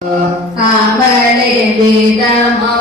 அமளி விதமோ?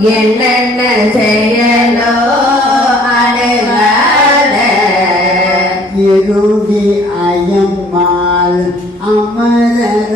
என்னென்ன செயலோ அணுகாத? இருடி அயன்மால் அமரடியார்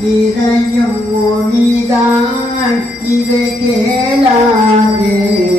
இதையும் மொழிதான் இதை கேளாதே.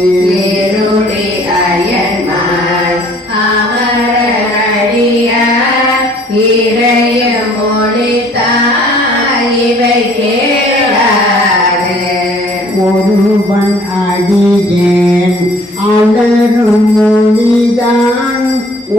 ஒருவன் அடியேன். அலரும் மொழிதான்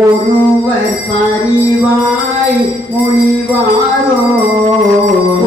ஒருவர் பரிவாய் மொழிவாரோ?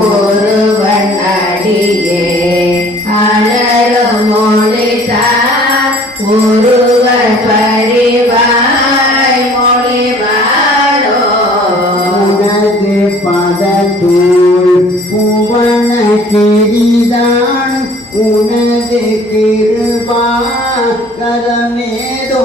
ஒருவன் அடியே அலரும் மொழிதா ஒருவர் பரிவாய் மொழிவாரோ? உனது பதத்தூள் புவன கிரிதான் கரமேதோ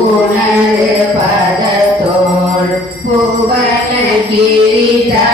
உனது பதத்தோள் புவன கிரிதா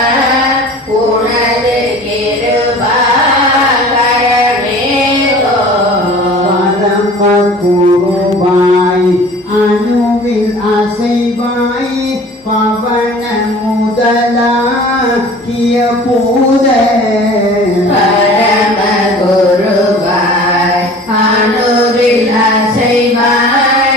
உனது கிருபாகரமேலோ பரம குருவாய் அணுவில் அசைவாய் பவன முதலாகிய பூத.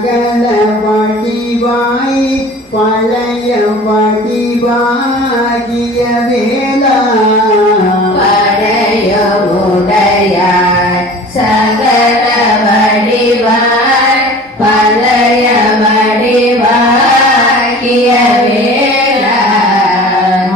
சகல வடிவாய் பழைய வடிவாகிய வேளா. பழைய உடைய சகல வடிவாய் பழைய வடிவாகிய வேளா.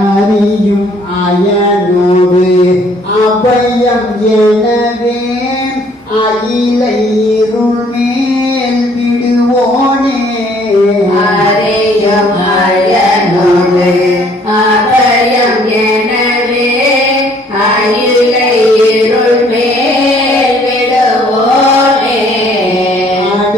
அறியும் அயனோடு அபயம் எனவே அகிலை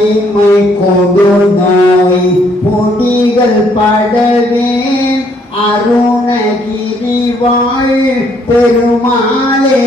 வலிமை கொடுநாய் பொடிகள் படவே அருணகிரி வாழ் பெருமாளே.